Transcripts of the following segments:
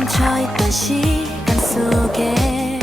멈춰있던 시간 속에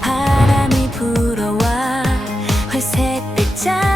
바람이 불어와 회색 빛자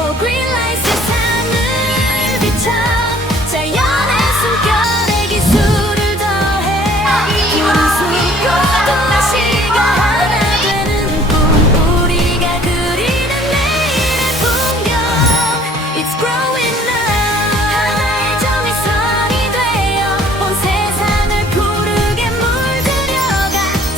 Oh, green lights.